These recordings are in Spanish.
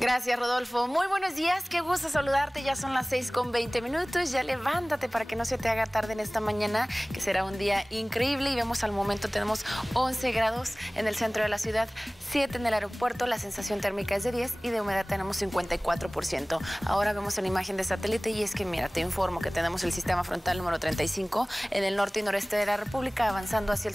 Gracias, Rodolfo. Muy buenos días, qué gusto saludarte. Ya son las 6 con 20 minutos. Ya levántate para que no se te haga tarde en esta mañana, que será un día increíble. Y vemos al momento, tenemos 11 grados en el centro de la ciudad, 7 en el aeropuerto. La sensación térmica es de 10 y de humedad tenemos 54%. Ahora vemos una imagen de satélite y es que, mira, te informo que tenemos el sistema frontal número 35 en el norte y noreste de la República, avanzando hacia el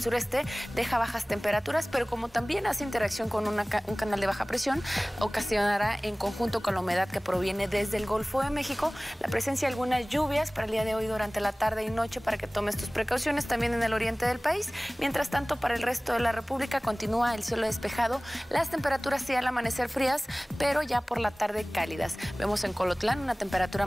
sureste. Deja bajas temperaturas, pero como también hace interacción con un canal de baja presión, ocasionará en conjunto con la humedad que proviene desde el Golfo de México, la presencia de algunas lluvias para el día de hoy durante la tarde y noche para que tomes tus precauciones también en el oriente del país. Mientras tanto, para el resto de la República continúa el cielo despejado, las temperaturas sí al amanecer frías, pero ya por la tarde cálidas. Vemos en Colotlán una temperatura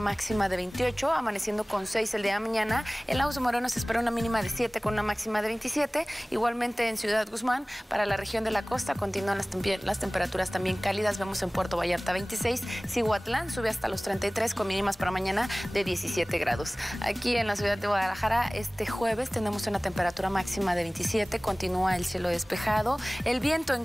máxima de 28, amaneciendo con 6 el día de mañana. En Laos Moreno se espera una mínima de 7 con una máxima de 27. Igualmente en Ciudad Guzmán, para la región de la costa continúan las, las temperaturas también cálidas. Vemos en Puerto Vallarta 26. Cihuatlán sube hasta los 33 con mínimas para mañana de 17 grados. Aquí en la ciudad de Guadalajara este jueves tenemos una temperatura máxima de 27, continúa el cielo despejado, el viento en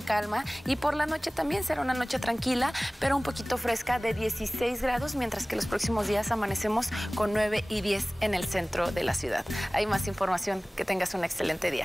calma y por la noche también será una noche tranquila, pero un poquito fresca de 16 grados, mientras que los próximos días amanecemos con 9 y 10 en el centro de la ciudad. Hay más información, que tengas un excelente día.